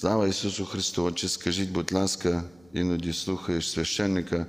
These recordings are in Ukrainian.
Слава Ісусу Христу! Отче, скажіть, будь ласка, іноді слухаєш священника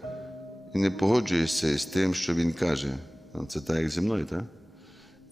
і не погоджуєшся із тим, що він каже. Ну, Це так, як зі мною, так?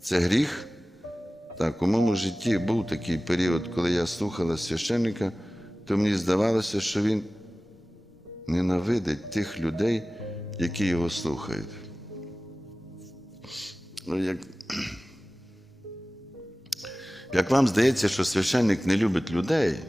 Це гріх. Так, у моєму житті був такий період, коли я слухала священника, то мені здавалося, що він ненавидить тих людей, які його слухають. Ну, як... як вам здається, що священник не любить людей,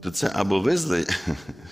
то це або визлий,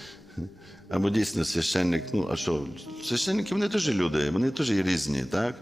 або дійсно священник. Ну, а що? Священники вони теж люди, вони теж є різні, так?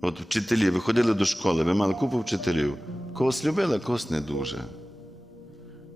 От вчителі, ви ходили до школи, ви мали купу вчителів. Когось любили, а когось не дуже.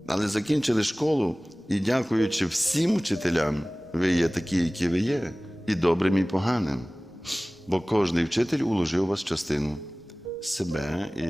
Але закінчили школу і, дякуючи всім вчителям, ви є такі, які ви є, і добрим, і поганим. Бо кожний вчитель уложив у вас частину себе і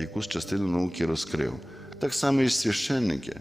якусь частину науки розкрив. Так само і священники,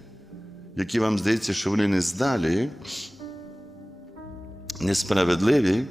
які вам здається, що вони не здалі, несправедливі,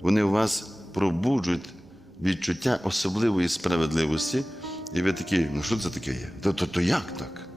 вони у вас пробуджують відчуття особливої справедливості, і ви такі, ну що це таке є? То, то, то як так?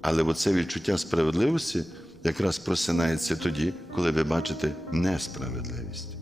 Але оце відчуття справедливості якраз просинається тоді, коли ви бачите несправедливість.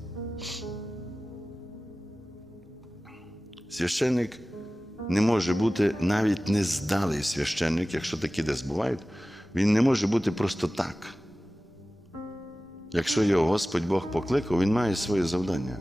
Священник не може бути навіть нездалий священник, якщо такі десь бувають, він не може бути просто так. Якщо його Господь Бог покликав, він має своє завдання.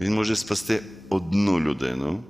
Він може спасти одну людину,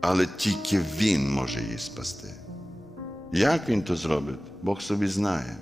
але тільки він може її спасти. Як він то зробить, Бог собі знає.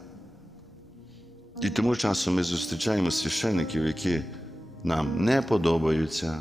І тому часом ми зустрічаємо священників, які нам не подобаються.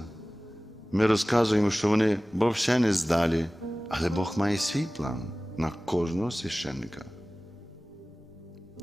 Ми розказуємо, що вони Бог ще не здалі, але Бог має свій план на кожного священника.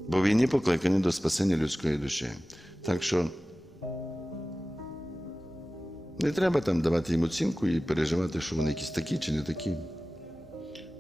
Бо він є покликаний до спасення людської душі. Так що не треба там давати їм оцінку і переживати, що вони якісь такі чи не такі.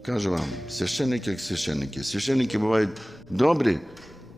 Кажу вам, священники як священники. Священники бувають добрі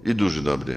і дуже добрі.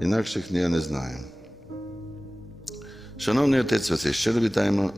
Інакших я не знаю. Шановний отець Василь, щиро вітаємо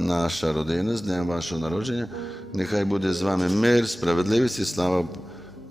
наша родина з днем вашого народження. Нехай буде з вами мир, справедливість і слава,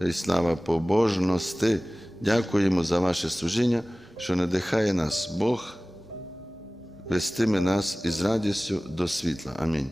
і слава побожності. Дякуємо за ваше служіння, що надихає нас Бог вестиме нас із радістю до світла. Амінь.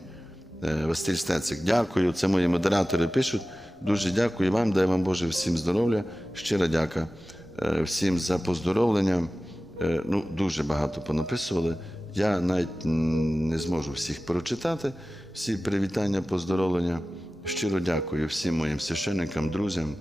Е, Василь Стецик, дякую. Це мої модератори пишуть. Дуже дякую вам, дай вам Боже всім здоров'я. Щира дяка е, всім за поздоровлення. Е, Ну, дуже багато понаписували. Я навіть не зможу всіх прочитати, всі привітання, поздоровлення. Щиро дякую всім моїм священникам, друзям.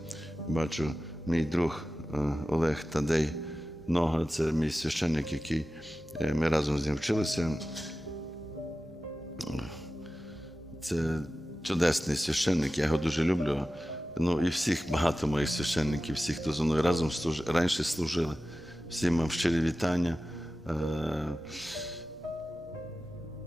Бачу, мій друг е, Олег Тадей Нога, це мій священник, який е, ми разом з ним вчилися. Це чудесний священник, я його дуже люблю. Ну і всіх багато моїх священників, всіх, хто зі мною разом служ... раніше служили. Всім вам щирі вітання.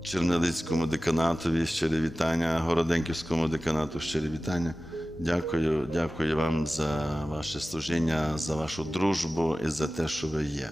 Чернелицькому деканатові щирі вітання, Городенківському деканату щирі вітання. Дякую, дякую вам за ваше служіння, за вашу дружбу і за те, що ви є.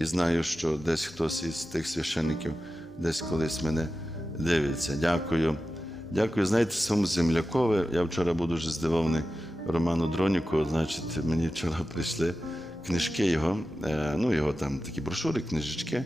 І знаю, що десь хтось із тих священників десь колись мене дивиться. Дякую. Дякую. Знаєте, своєму землякові. Я вчора був дуже здивований Роману Дроніку. Значить, мені вчора прийшли книжки його, е, ну його там такі брошури, книжечки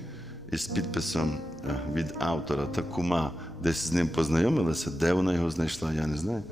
із підписом е, від автора та кума десь з ним познайомилася. Де вона його знайшла, я не знаю.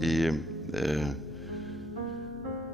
І, е,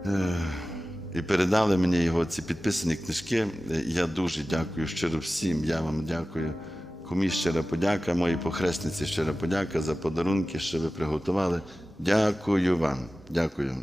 е, і передали мені його ці підписані книжки. Я дуже дякую щиро всім. Я вам дякую. Комусь щира подяка, моїй похресниці щира подяка за подарунки, що ви приготували. Дякую вам. Дякую.